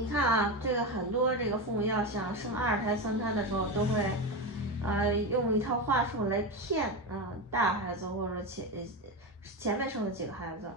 你看啊，这个很多这个父母要想生二胎、三胎的时候，都会，呃，用一套话术来骗啊、大孩子或者前前面生的几个孩子，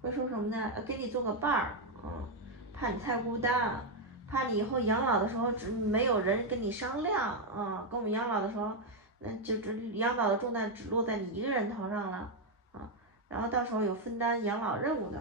会说什么呢？给你做个伴儿，嗯，怕你太孤单，怕你以后养老的时候只没有人跟你商量，啊，跟我们养老的时候，那就只养老的重担只落在你一个人头上了，啊，然后到时候有分担养老任务的，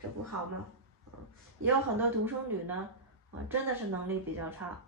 这不好吗？也有很多独生女呢，啊，真的是能力比较差，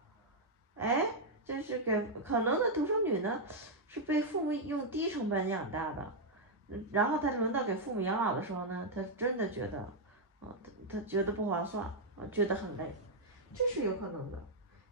哎，就是给可能的独生女呢，是被父母用低成本养大的，然后她轮到给父母养老的时候呢，她真的觉得，啊，她她觉得不划算，啊，觉得很累，这是有可能的。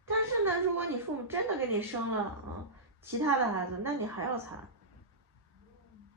但是呢，如果你父母真的给你生了啊其他的孩子，那你还要惨。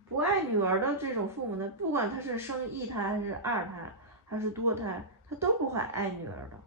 不爱女儿的这种父母呢，不管他是生一胎还是二胎还是多胎，他都不会爱女儿的。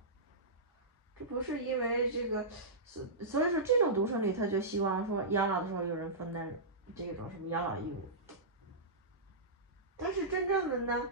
这不是因为这个，所所以说这种独生女，她就希望说养老的时候有人分担这种什么养老义务。但是真正的呢，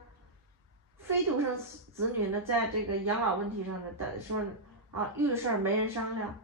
非独生子女呢，在这个养老问题上呢，说啊遇事儿没人商量，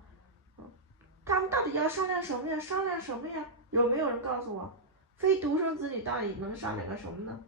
他们到底要商量什么呀？商量什么呀？有没有人告诉我？非独生子女到底能商量个什么呢？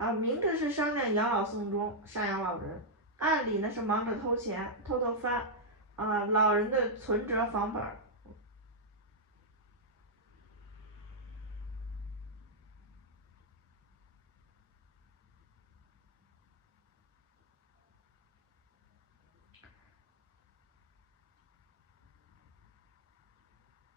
啊，明着是商量养老送终、赡养老人，暗里呢是忙着偷钱，偷偷翻啊老人的存折房本儿。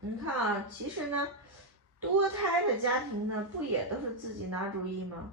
你看啊，其实呢，多胎的家庭呢，不也都是自己拿主意吗？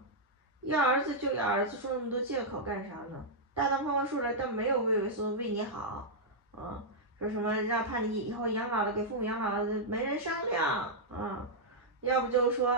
要儿子就要儿子，说那么多借口干啥呢？大大方方说来，但没有畏畏缩缩为你好，啊，说什么让怕你以后养老了给父母养老了没人商量，啊，要不就说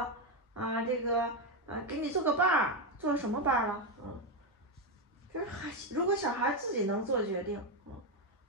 啊这个啊给你做个伴儿，做什么伴儿了？嗯，就是还如果小孩自己能做决定，嗯，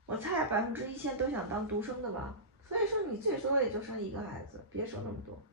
我猜百分之一千都想当独生的吧。所以说你最多也就生一个孩子，别生那么多。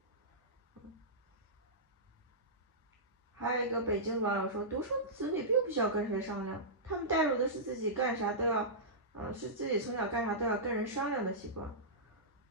还有一个北京网友说，独生子女并不需要跟谁商量，他们带入的是自己干啥都要，嗯，是自己从小干啥都要跟人商量的习惯。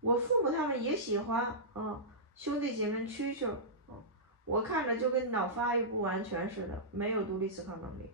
我父母他们也喜欢，嗯，兄弟姐妹蛐蛐，嗯，我看着就跟脑发育不完全似的，没有独立思考能力，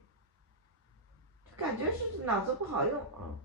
感觉是脑子不好用啊。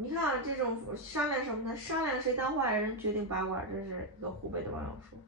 你看啊，这种商量什么呢？商量谁当坏人，决定八卦，这是一个湖北的网友说。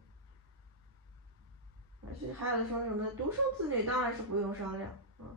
啊，这还有的说什么呢？独生子女当然是不用商量啊，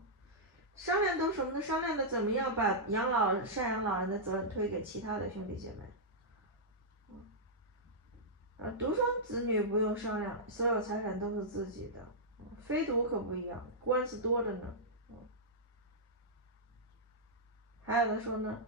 商量都什么呢？商量的怎么样把养老赡养老人的责任推给其他的兄弟姐妹。啊，独生子女不用商量，所有财产都是自己的，非独可不一样，官司多着呢。还有的说呢，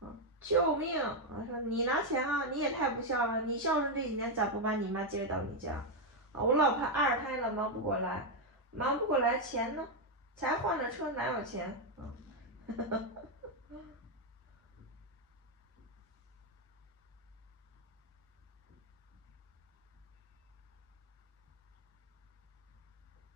啊，救命！啊，说你拿钱啊，你也太不孝了，你孝顺这几年咋不把你妈接到你家？啊，我老婆二胎了，忙不过来，忙不过来，钱呢？才换了车，哪有钱？啊，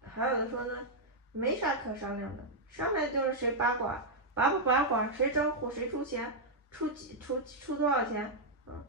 还有的说呢，没啥可商量的，商量就是谁八卦。拔不拔管，谁招呼谁出钱，出几出出多少钱？啊，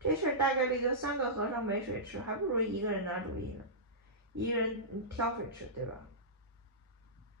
这事儿大概率就三个和尚没水吃，还不如一个人拿主意呢，一个人挑水吃，对吧？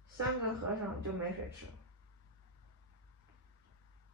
三个和尚就没水吃。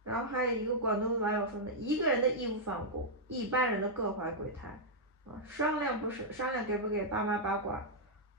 然后还有一个广东的网友说呢，一个人的义无反顾，一般人的各怀鬼胎。啊，商量不是商量给不给爸妈拔管，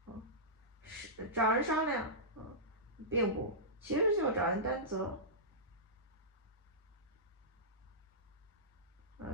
啊，是找人商量，啊，并不。其实就是找人担责，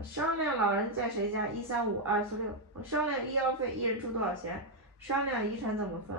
商量老人在谁家，一三五二四六，商量医药费，一人出多少钱，商量遗产怎么分，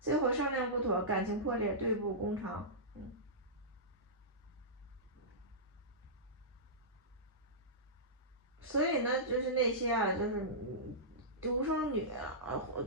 最后商量不妥，感情破裂，对簿公堂，所以呢，就是那些啊，就是独生女啊，或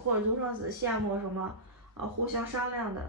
或者独生子羡慕什么啊，互相商量的。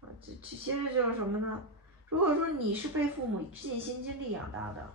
啊，这这其实就是什么呢？如果说你是被父母尽心尽力养大的，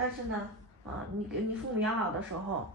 但是呢，啊，你给你父母养老的时候，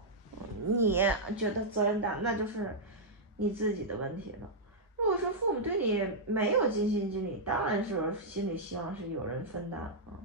你觉得责任大，那就是你自己的问题了。如果说父母对你没有尽心尽力，当然是心里希望是有人分担啊。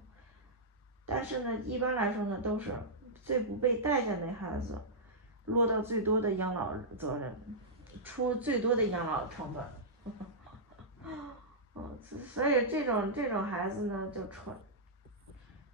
但是呢，一般来说呢，都是最不被待见的孩子，落到最多的养老责任，出最多的养老成本。嗯，所以这种这种孩子呢，就蠢，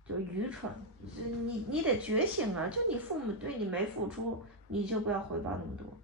就愚蠢。你你得觉醒啊！就你父母对你没付出，你就不要回报那么多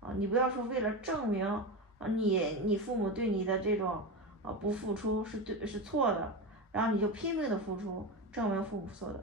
啊！你不要说为了证明啊，你你父母对你的这种啊不付出是对是错的，然后你就拼命的付出。证明父母错的，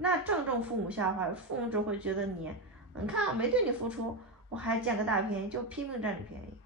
那正中父母下怀，父母只会觉得你，你看我没对你付出，我还占个大便宜，就拼命占你便宜。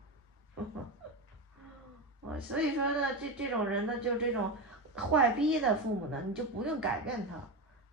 我 所以说呢，这这种人呢，就这种坏逼的父母呢，你就不用改变他，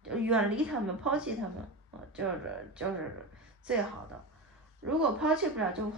就远离他们，抛弃他们，啊，就是就是最好的。如果抛弃不了，就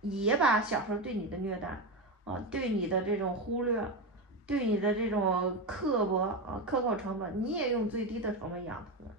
也把小时候对你的虐待，啊，对你的这种忽略。对你的这种刻薄啊，克扣成本，你也用最低的成本养他们，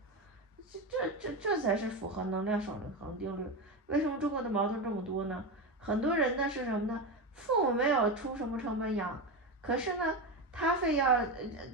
这这这这才是符合能量守恒定律。为什么中国的矛盾这么多呢？很多人呢是什么呢？父母没有出什么成本养，可是呢，他非要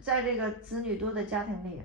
在这个子女多的家庭里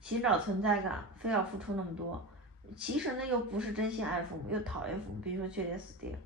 寻找存在感，非要付出那么多。其实呢，又不是真心爱父母，又讨厌父母，比如说缺点死爹，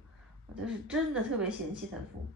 就是真的特别嫌弃他的父母。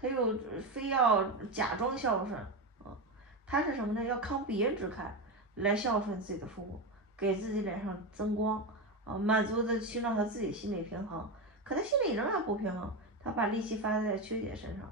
他又非要假装孝顺，啊，他是什么呢？要靠别人支开来孝顺自己的父母，给自己脸上增光，啊，满足的寻找他自己心理平衡。可他心里仍然不平衡，他把力气发在缺姐身上，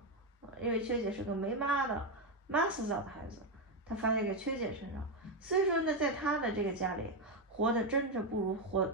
因为缺姐是个没妈的妈死早的孩子，他发在给缺姐身上。所以说呢，在他的这个家里，活的真是不如活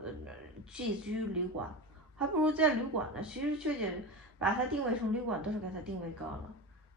寄居旅馆，还不如在旅馆呢。其实缺姐。把他定位成旅馆都是给他定位高了，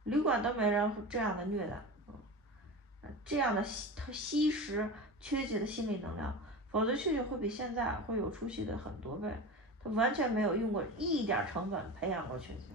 旅馆都没人这样的虐待，这样的吸吸食缺姐的心理能量，否则缺姐会比现在会有出息的很多倍。他完全没有用过一点成本培养过缺姐，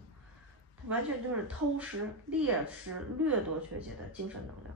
完全就是偷食、猎食、掠夺缺姐的精神能量。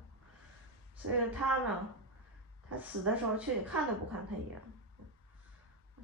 所以他呢，他死的时候缺姐看都不看他一眼。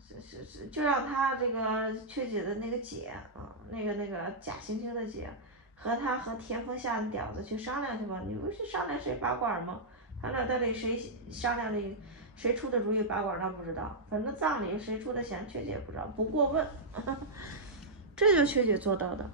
是是是，就让他这个缺姐的那个姐啊，那个那个假惺惺的姐，和他和田丰下的屌子去商量去吧。你不是商量谁拔管吗？他俩到底谁商量的，谁出的主意拔管那不知道。反正葬礼谁出的钱，缺姐也不知道，不过问。这就缺姐做到的。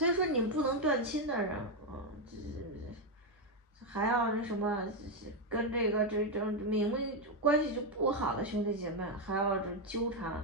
所以说，你们不能断亲的人啊，这这还要那什么？跟这个这这明明关系就不好的兄弟姐妹还要这纠缠，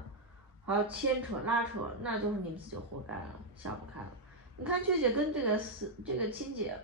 还要牵扯拉扯，那就是你们自己活该了，想不开了。你看缺姐跟这个四这个亲姐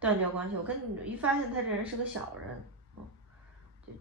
断绝关系，我跟你一发现他这人是个小人，嗯，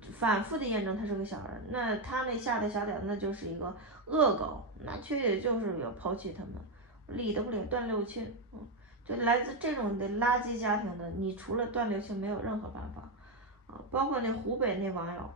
就反复的验证他是个小人，那他那下的小点那就是一个恶狗，那缺姐就是要抛弃他们，理都不理，断六亲，嗯。就来自这种的垃圾家庭的，你除了断六亲没有任何办法，啊，包括那湖北那网友，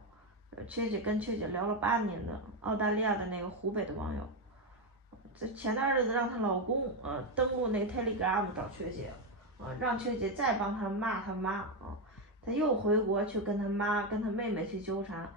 缺姐跟缺姐聊了八年的澳大利亚的那个湖北的网友，这前段日子让她老公啊登录那个 Telegram 找缺姐，啊，让缺姐再帮她骂他妈啊，她又回国去跟她妈跟她妹妹去纠缠，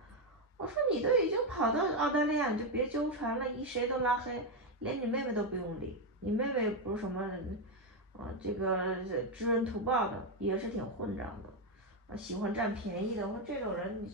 我说你都已经跑到澳大利亚，你就别纠缠了，一谁都拉黑，连你妹妹都不用理，你妹妹不是什么。啊，这个知恩图报的也是挺混账的，啊，喜欢占便宜的，我这种人你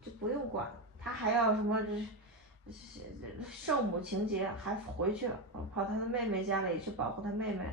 就不用管，他还要什么这圣母情节，还回去跑他的妹妹家里去保护他妹妹，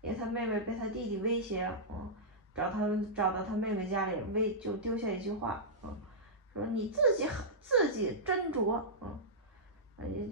因为他妹妹被他弟弟威胁，嗯，找他找到他妹妹家里威就丢下一句话，嗯，说你自己自己斟酌，嗯，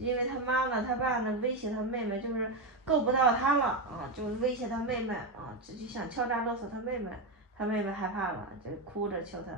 因为他妈呢，他爸呢威胁他妹妹就是。够不到他了啊，就威胁他妹妹啊，就就想敲诈勒索他妹妹，他妹妹害怕了，就哭着求他，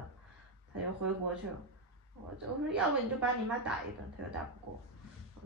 他就回国去了。我就说，要不你就把你妈打一顿，他又打不过。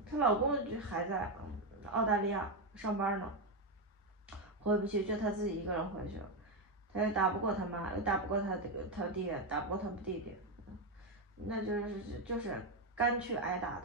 她老公就还在澳大利亚上班呢，回不去，就她自己一个人回去了。他又打不过他妈，又打不过他这个他爹，打不过他弟弟，那就是就是干去挨打的。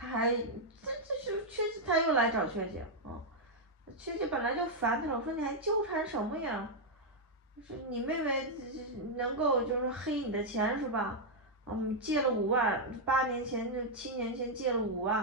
他还这这是缺他又来找缺姐啊，缺姐本来就烦他了，我说你还纠缠什么呀？是你妹妹能够就是黑你的钱是吧？嗯，借了五万，八年前就七年前借了五万，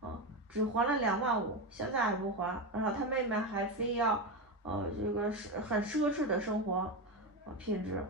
啊，只还了两万五，现在还不还，然后他妹妹还非要，呃，这个是很奢侈的生活，啊，品质，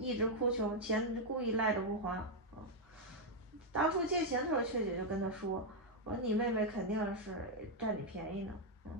一直哭穷，钱故意赖着不还，当初借钱的时候，雀姐就跟他说，我说你妹妹肯定是占你便宜呢，嗯，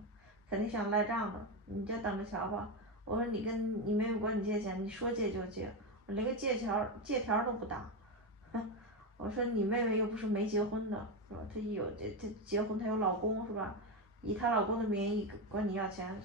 肯定想赖账呢，你就等着瞧吧。我说你跟你妹妹管你借钱，你说借就借，我连个借条借条都不打，我说你妹妹又不是没结婚的，是吧？她有这这结婚，她有老公是吧？以她老公的名义管你要钱，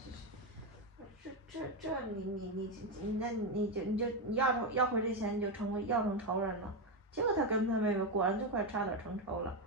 这这这你你你你那你就你就你要要回这钱，你就成为要成仇人了。结果他跟他妹妹果然就快差点成仇了，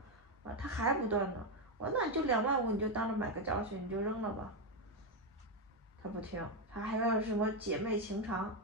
啊，他还不断呢。我说那你就两万五，你就当着买个教训，你就扔了吧。他不听，他还要什么姐妹情长，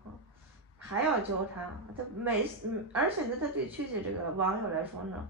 还要纠缠。他每嗯，而且呢，他对曲姐这个网友来说呢，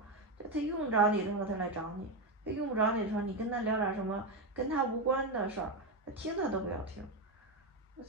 他用着你的时候他来找你，他用不着你的时候你跟他聊点什么跟他无关的事儿，他听他都不要听。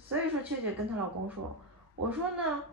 所以说，曲姐跟她老公说：“我说呢，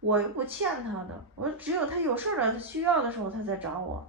我又不欠他的，我说只有他有事儿了，他需要的时候他才找我，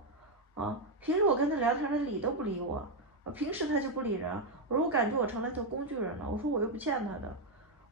啊，平时我跟他聊天，他理都不理我，啊平时他就不理人。”我说我感觉我成了他工具人了。我说我又不欠他的，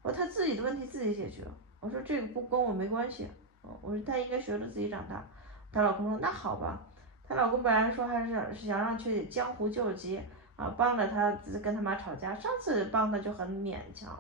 我说他自己的问题自己解决。我说这个不跟我没关系。啊我说他应该学着自己长大。她老公说那好吧。她老公本来说还是想让去江湖救急啊，帮着她跟他妈吵架。上次帮的就很勉强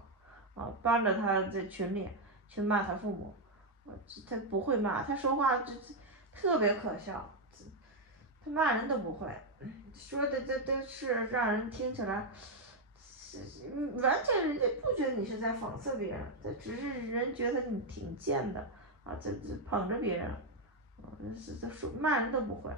啊，帮着她在群里去骂她父母。他不会骂，他说话这这特别可笑，他骂人都不会。说的这都是让人听起来，是完全人家不觉得你是在讽刺别人，他只是人觉得你挺贱的啊，这这捧着别人，是这说骂人都不会，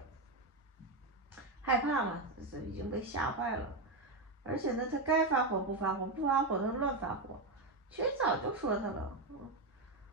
害怕了，这已经被吓坏了，而且呢，他该发火不发火，不发火他乱发火，其实早就说他了，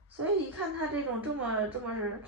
所以一看他这种这么这么是。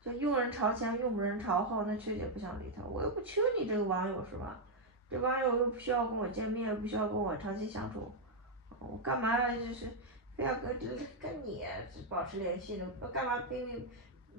就用人朝前，用不人朝后，那缺姐不想理他，我又不缺你这个网友是吧？这网友又不需要跟我见面，不需要跟我长期相处，我干嘛就是非要跟这 跟你保持联系呢？我干嘛被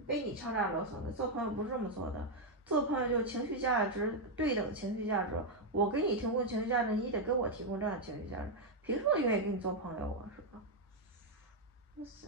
被你敲诈勒索呢？做朋友不是这么做的，做朋友就情绪价值对等，情绪价值，我给你提供情绪价值，你得给我提供这样的情绪价值，凭什么愿意跟你做朋友啊？是吧？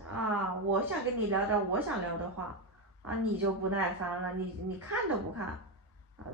啊，我想跟你聊点我想聊的话。啊，你就不耐烦了，你你看都不看，啊，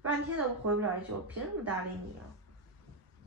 半天都回不了一句，我凭什么搭理你啊？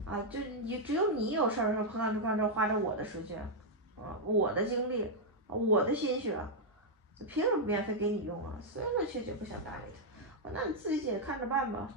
啊，就你只有你有事儿的时候，碰到这块儿，花着我的时间，啊，我的精力，我的心血，凭什么免费给你用啊？所以说，确实不想搭理他，那你自己姐看着办吧。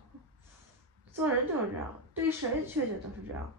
做人就是这样，对谁确实都是这样。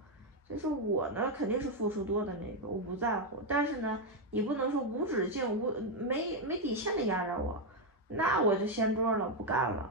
所以说我呢，肯定是付出多的那个，我不在乎。但是呢，你不能说无止境、无没没底线的压着我，那我就掀桌了，不干了。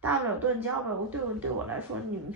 大不了断交呗。我对我对我来说，你们，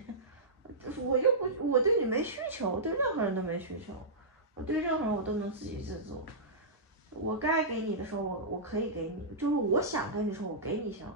我又不，我对你没需求，对任何人都没需求。我对任何人我都能自给自足。我该给你的时候，我我可以给你，就是我想跟你说，我给你行。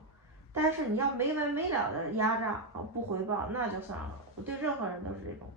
但是你要没完没了的压榨啊，不回报，那就算了。我对任何人都是这种。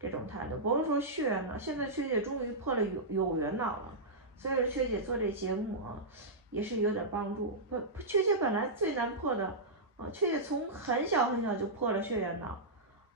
这种态度，不用说血缘了，现在缺姐终于破了有有缘脑了，所以说缺姐做这节目啊，也是有点帮助。不，缺姐本来最难破的啊，缺姐从很小很小就破了血缘脑，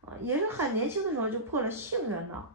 啊，也是很年轻的时候就破了性缘脑，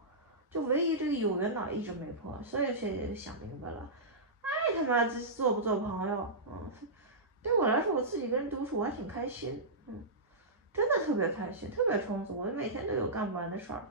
就唯一这个有缘脑一直没破，所以缺姐就想明白了，爱他妈这做不做朋友，嗯，对我来说，我自己一个人独处我还挺开心，嗯，真的特别开心，特别充足，我每天都有干不完的事儿。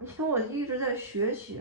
因为我一直在学习，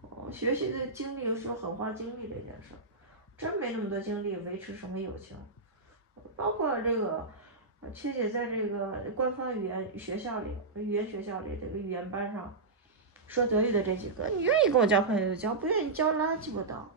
哦，学习的精力是很花精力这件事，真没那么多精力维持什么友情，包括这个，切姐在这个官方语言学校里，语言学校里这个语言班上，说德语的这几个，你愿意跟我交朋友就交，不愿意交垃圾不当。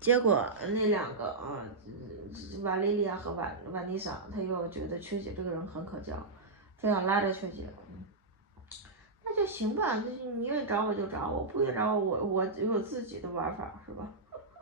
结果那两个啊，瓦莉莉亚和瓦瓦妮莎，他又觉得缺姐这个人很可交，非要拉着缺姐。那就行吧，那你愿意找我就找我，不愿意找我，我我有自己的玩法，是吧？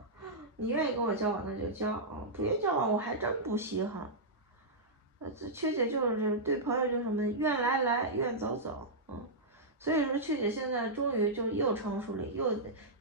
你愿意跟我交往那就交啊，不愿意交往我还真不稀罕。呃，这缺姐就是对朋友就什么愿来来愿走走，嗯，所以说缺姐现在终于就又成熟了，又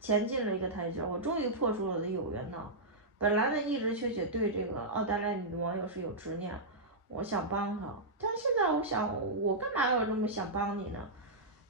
前进了一个台阶，我终于破除了我的有缘呢。本来呢，一直缺姐对这个澳大利亚女网友是有执念，我想帮她，但现在我想，我干嘛要这么想帮你呢？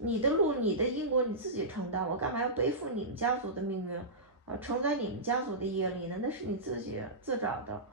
你的路，你的因果你自己承担，我干嘛要背负你们家族的命运啊？承载你们家族的业力呢？那是你自己自找的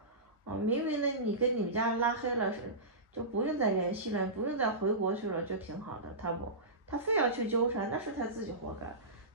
啊！明明呢，你跟你们家拉黑了是，就不用再联系了，不用再回国去了，就挺好的。他不，他非要去纠缠，那是他自己活该，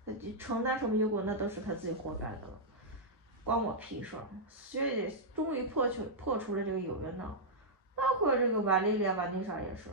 他承担什么因果，那都是他自己活该的了。关我屁事儿！所以终于破除破除了这个有缘脑，包括这个瓦丽丽、瓦丽莎也是，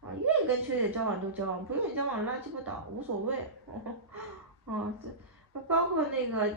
啊，愿意跟缺姐交往就交往，不愿意交往拉鸡巴倒，无所谓。啊，这包括那个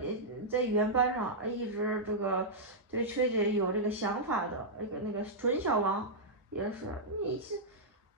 在语言班上一直这个对缺姐有这个想法的那个那个纯小王也是，你这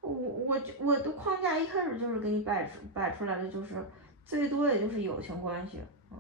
我我我的框架一开始就是给你摆出摆出来的，就是最多也就是友情关系啊。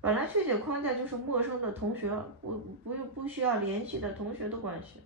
本来学姐框架就是陌生的同学，不不用不需要联系的同学的关系，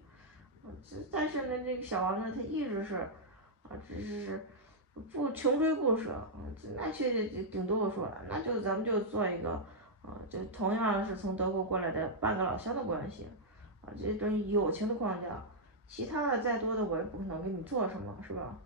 但是呢，这个小王呢，他一直是，啊，只是不穷追不舍，啊，那学姐就顶多我说了，那就咱们就做一个，啊，就同样是从德国过来的半个老乡的关系，啊，这种友情的框架，其他的再多的我也不可能给你做什么，是吧？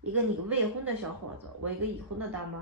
一个你未婚的小伙子，我一个已婚的大妈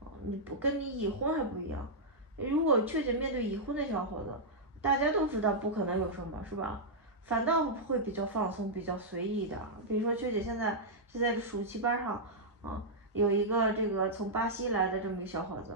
啊。你不跟你已婚还不一样，如果确实面对已婚的小伙子，大家都知道不可能有什么，是吧？反倒会比较放松，比较随意的。比如说，确姐现在是在暑期班上，啊，有一个这个从巴西来的这么一个小伙子，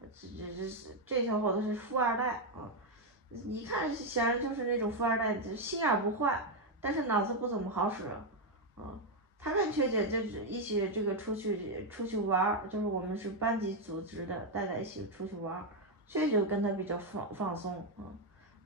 这这这这小伙子是富二代啊，一看显然就是那种富二代，心眼不坏，但是脑子不怎么好使，啊。他跟缺姐就是一起这个出去出去玩儿，就是我们是班级组织的，带在一起出去玩儿。缺姐就跟他比较放放松，嗯，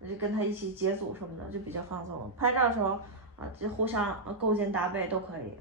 就跟他一起解组什么的就比较放松。拍照的时候啊，就互相勾肩搭背都可以。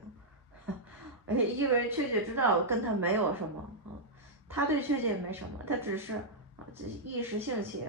因为雀姐知道跟他没有什么，嗯，他对雀姐也没什么，他只是啊，一时兴起，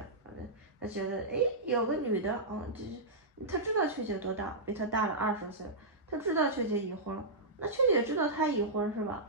他觉得哎有个女的，嗯，就是他知道雀姐多大，比他大了二十岁。他知道雀姐已婚，那雀姐知道他已婚是吧？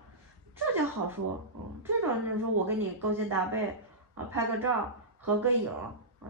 这就好说，嗯，这种就是说我跟你勾肩搭背啊，拍个照，合个影，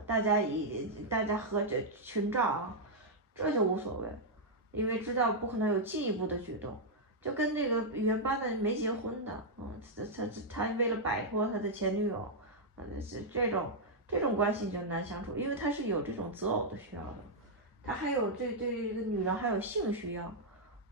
大家一大家合这群照啊，这就无所谓，因为知道不可能有进一步的举动，就跟那个原班的没结婚的，嗯，他他他为了摆脱他的前女友，啊，这这种这种关系就难相处，因为他是有这种择偶的需要的。他还有对对一个女人还有性需要，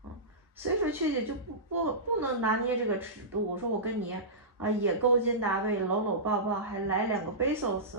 嗯，所以说确姐就不不不能拿捏这个尺度。我说我跟你啊也勾肩搭背搂搂抱抱，还来两个 besos，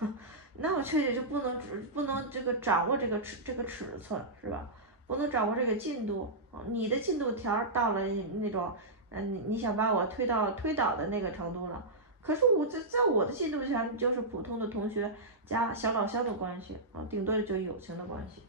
那我确实就不能只不能这个掌握这个尺这个尺寸是吧？不能掌握这个进度啊，你的进度条到了那种，嗯，你你想把我推到推倒的那个程度了。可是我在在我的进度条就是普通的同学加小老乡的关系啊，顶多就友情的关系，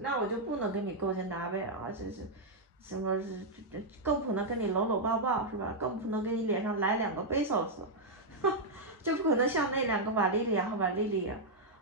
那我就不能跟你勾肩搭背啊，这是什么是这更不能跟你搂搂抱抱是吧？更不能给你脸上来两个 besos，就不可能像那两个瓦丽丽和瓦丽丽，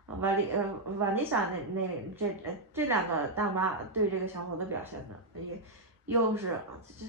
瓦丽呃瓦丽莎那那这呃这两个大妈对这个小伙子表现的也又是这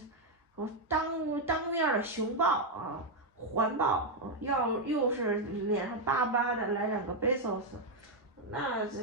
我当当面的熊抱啊。环抱，要又是脸上巴巴的来两个 besos，那这，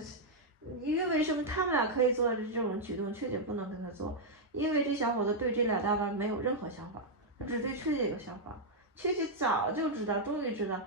因为为什么他们俩可以做这种举动，缺姐不能跟他做？因为这小伙子对这俩大妈没有任何想法，只对缺姐有想法。缺姐早就知道，终于知道，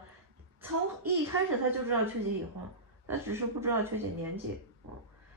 从一开始他就知道缺姐已婚，他只是不知道缺姐年纪。嗯，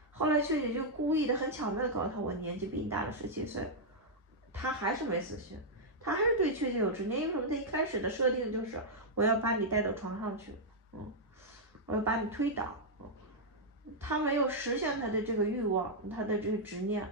后来缺姐就故意的很巧妙的告诉他，我年纪比你大了十七岁，他还是没死心。他还是对缺姐有执念，因为什么？他一开始的设定就是我要把你带到床上去，嗯，我要把你推倒，他没有实现他的这个欲望，他的这个执念，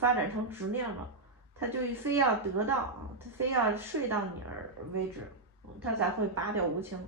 发展成执念了，他就非要得到啊，他非要睡到你而为止，他才会拔掉无情。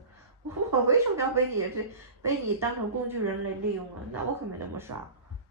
我为什么要被你这被你当成工具人来利用啊？那我可没那么傻，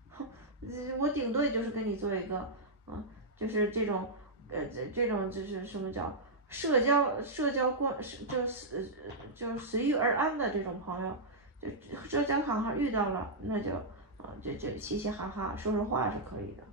哼 我顶多也就是跟你做一个，啊，就是这种。呃，这这种就是什么叫社交社交关就是就随遇而安的这种朋友，就社交场合遇到了，那就啊就就嘻嘻哈哈说说话是可以的，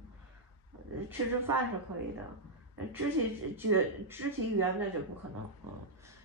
呃吃吃饭是可以的，肢体觉肢体语言那就不可能啊，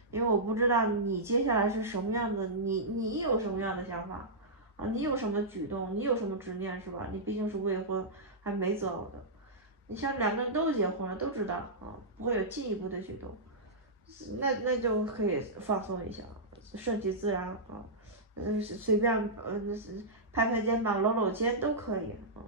因为我不知道你接下来是什么样的，你你有什么样的想法啊？你有什么举动？你有什么执念是吧？你毕竟是未婚，还没择偶的。你像两个人都结婚了，都知道啊，不会有进一步的举动，那那就可以放松一下，顺其自然啊，嗯，随便呃拍拍肩膀、搂搂肩都可以啊。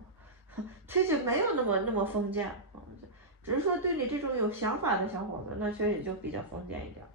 确实没有那么那么封建啊，只是说对你这种有想法的小伙子，那确实就比较封建一点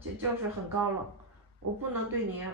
就就是很高冷，我不能对你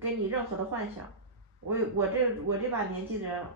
给你任何的幻想，我我这我这把年纪的人。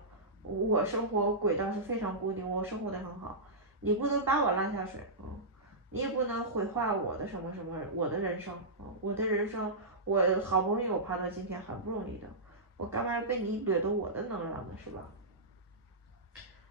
我生活轨道是非常固定，我生活的很好，你不能把我拉下水啊，你也不能毁坏我的什么什么我的人生啊，我的人生我好不容易我爬到今天很不容易的，我干嘛要被你掠夺我的能量呢，是吧？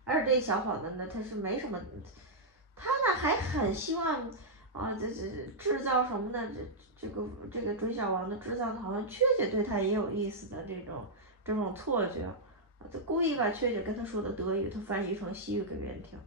而这小伙子呢，他是没什么，他呢还很希望啊，这这制造什么呢？这这个这个追小王的制造的好像确姐对他也有意思的这种这种错觉。啊他故意把雀姐跟他说的德语，他翻译成西语给别人听。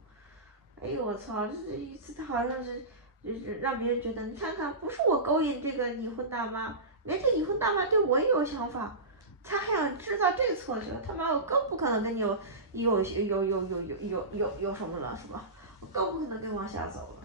哎呦我操！这这一次他好像是就是让别人觉得，你看看，不是我勾引这个已婚大妈，人家已婚大妈对我也有想法，他还想制造这错觉。他妈，我更不可能跟你有有有有有有有有有什么了，是吧？我更不可能跟往下走了。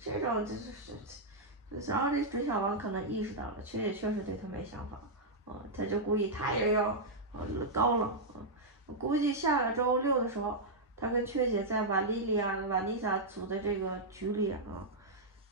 这种就是是，然后这准小王可能意识到了，雀姐确实对他没想法，啊，他就故意他也要。呃，高冷啊！我估计下个周六的时候，他跟缺姐在瓦莉莉亚、瓦妮莎组的这个局里啊，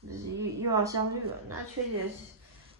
又又要相遇了。那缺姐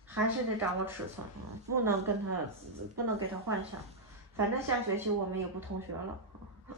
还是得掌握尺寸啊，不能跟他，不能给他幻想。反正下学期我们也不同学了，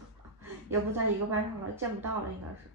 也不在一个班上了，见不到了，应该是，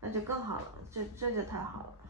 那就更好了，这这就太好了。